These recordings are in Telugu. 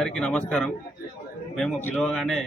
అందరికీ నమస్కారం. మేము పిలవగానే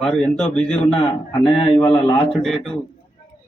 వారు ఎంతో బిజీగా ఉన్న అన్నయ్య ఇవాళ లాస్ట్ డేటు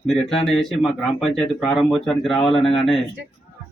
మీరు ఎట్లానే చేసి మా గ్రామ పంచాయతీ ప్రారంభోత్సవానికి రావాలనగానే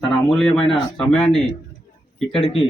తన అమూల్యమైన సమయాన్ని ఇక్కడికి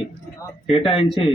కేటాయించి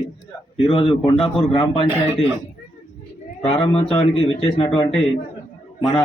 ఈరోజు కొండాపూర్ గ్రామ పంచాయతీ ప్రారంభోత్సవానికి విచ్చేసినటువంటి మన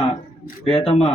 ప్రియతమ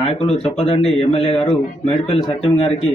నాయకులు చొప్పదండి ఎమ్మెల్యే గారు మేడిపల్లి సత్యం గారికి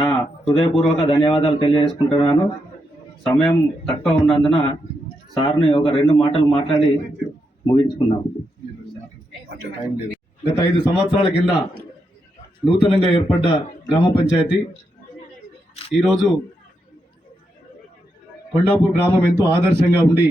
నా హృదయపూర్వక ధన్యవాదాలు తెలియజేసుకుంటున్నాను. సమయం తక్కువ ఉన్నందున సార్ని ఒక రెండు మాటలు మాట్లాడి ముగించుకుందాం. గత ఐదు సంవత్సరాల కింద నూతనంగా ఏర్పడ్డ గ్రామ పంచాయతీ. ఈరోజు కొండాపూర్ గ్రామం ఎంతో ఆదర్శంగా ఉండి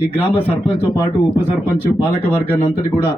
ఈ గ్రామ సర్పంచ్తో పాటు ఉప సర్పంచ్ పాలక వర్గాన్ని అంతటి కూడా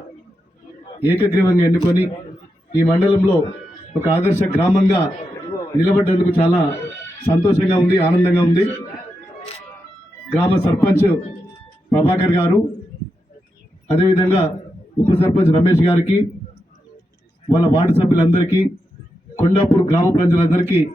ఏకగ్రీవంగా ఎన్నుకొని ఈ మండలంలో ఒక ఆదర్శ గ్రామంగా నిలబడ్డందుకు చాలా సంతోషంగా ఉంది ఆనందంగా ఉంది. గ్రామ సర్పంచ్ ప్రభాకర్ గారు అదేవిధంగా ఉప సర్పంచ్ రమేష్ గారికి వాళ్ళ వార్డు సభ్యులందరికీ కొండాపూర్ గ్రామ ప్రజలందరికీ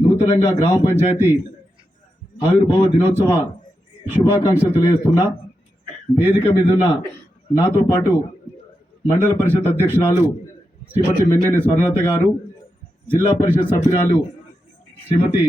నూతనంగా గ్రామ పంచాయతీ ఆవిర్భావ దినోత్సవ శుభాకాంక్షలు తెలియజేస్తున్నా. వేదిక మీద ఉన్న నాతో పాటు మండల పరిషత్ అధ్యక్షురాలు శ్రీమతి మెన్నేని స్వర్ణత గారు జిల్లా పరిషత్ సభ్యురాలు శ్రీమతి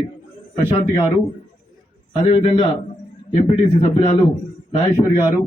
ప్రశాంతి గారు అదేవిధంగా ఎంపీటీసీ సభ్యురాలు రాజేశ్వరి గారు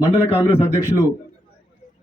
మండల కాంగ్రెస్ అధ్యక్షులు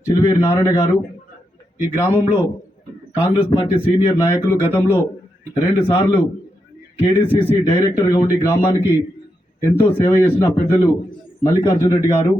చిలువేరి నారాయణ గారు ఈ గ్రామంలో కాంగ్రెస్ పార్టీ సీనియర్ నాయకులు గతంలో రెండుసార్లు కేడీసీసీ డైరెక్టర్గా ఉండి గ్రామానికి ఎంతో సేవ చేసిన పెద్దలు మల్లికార్జున రెడ్డి గారు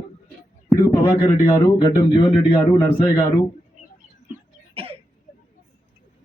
పిడుగు ప్రభాకర్ రెడ్డి గారు గడ్డం జీవన్ రెడ్డి గారు నరసయ్య గారు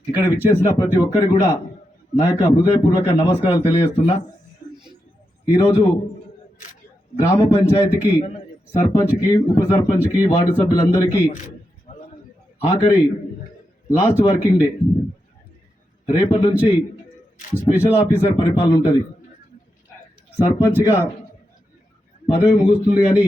ఇక్కడ విచ్చేసిన ప్రతి ఒక్కరికి కూడా నా యొక్క హృదయపూర్వక నమస్కారాలు తెలియజేస్తున్నా. ఈరోజు గ్రామ పంచాయతీకి సర్పంచ్కి ఉప సర్పంచ్కి వార్డు సభ్యులందరికీ ఆఖరి లాస్ట్ వర్కింగ్ డే. రేపటి నుంచి స్పెషల్ ఆఫీసర్ పరిపాలన ఉంటుంది. సర్పంచ్గా పదవి ముగుస్తుంది కానీ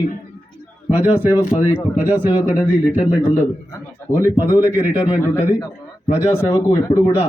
ప్రజాసేవ పదవి ప్రజాసేవకు అనేది రిటైర్మెంట్ ఉండదు. ఓన్లీ పదవులకే రిటైర్మెంట్ ఉంటుంది. ప్రజాసేవకు ఎప్పుడు కూడా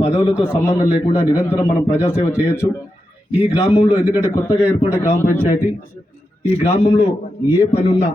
పదవులతో సంబంధం లేకుండా నిరంతరం మనం ప్రజాసేవ చేయొచ్చు. ఈ గ్రామంలో ఎందుకంటే కొత్తగా ఏర్పడ్డ గ్రామ పంచాయతీ ఈ గ్రామంలో ఏ పని ఉన్నా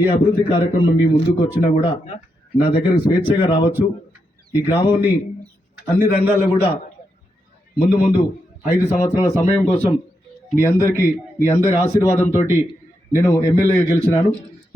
ఏ అభివృద్ధి కార్యక్రమం మీ ముందుకు వచ్చినా కూడా నా దగ్గరకు స్వేచ్ఛగా రావచ్చు. ఈ గ్రామాన్ని అన్ని రంగాల్లో కూడా ముందు ముందు ఐదు సంవత్సరాల సమయం కోసం మీ అందరికీ మీ అందరి ఆశీర్వాదంతో నేను ఎమ్మెల్యేగా గెలిచినాను.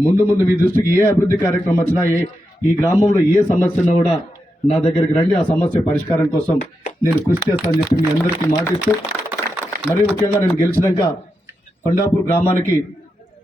ముందు ముందు మీ దృష్టికి ఏ అభివృద్ధి కార్యక్రమం వచ్చినా ఏ ఈ గ్రామంలో ఏ సమస్య కూడా నా దగ్గరికి రండి ఆ సమస్య పరిష్కారం కోసం నేను కృషి చేస్తానని చెప్పి మీ అందరికీ మాటిస్తూ మరీ ముఖ్యంగా నేను గెలిచినాక కొండాపూర్ గ్రామానికి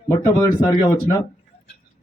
మొట్టమొదటిసారిగా వచ్చిన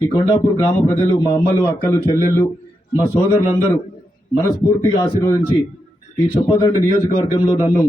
ఈ కొండాపూర్ గ్రామ ప్రజలు మా అమ్మలు అక్కలు చెల్లెళ్ళు మా సోదరులందరూ మనస్ఫూర్తిగా ఆశీర్వదించి ఈ చొప్పదండి నియోజకవర్గంలో నన్ను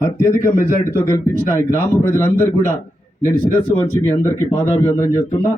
అత్యధిక మెజారిటీతో గెలిపించిన ఈ గ్రామ ప్రజలందరూ కూడా నేను శిరస్సు వంచి మీ అందరికీ పాదాభివందనం చేస్తున్నా.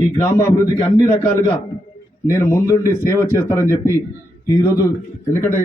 ఈ గ్రామ అభివృద్ధికి అన్ని రకాలుగా నేను ముందుండి సేవ చేస్తానని చెప్పి ఈరోజు ఎందుకంటే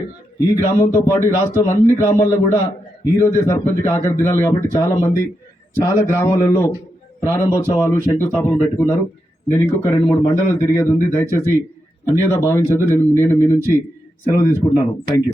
ఈ గ్రామంతో పాటు రాష్ట్రంలో రాష్ట్రం అన్ని గ్రామాల్లో కూడా ఈరోజే సర్పంచ్కి ఆఖరి దినాలు కాబట్టి చాలామంది చాలా గ్రామాలలో ప్రారంభోత్సవాలు శంకుస్థాపనలు పెట్టుకున్నారు. నేను ఇంకొక రెండు మూడు మండలాలు తిరిగేది ఉంది. దయచేసి అన్యదా భావించదు నేను నేను మీ నుంచి సెలవు తీసుకుంటున్నాను. థ్యాంక్ యూ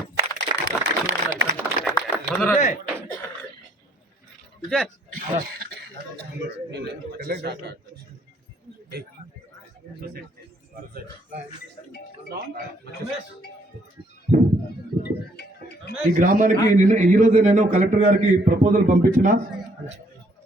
ఈ గ్రామానికి నిన్న ఈ రోజే నేను కలెక్టర్ గారికి ప్రపోజల్ పంపించిన.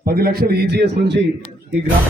పది లక్షలు ఈజీఎస్ నుంచి ఈ గ్రామ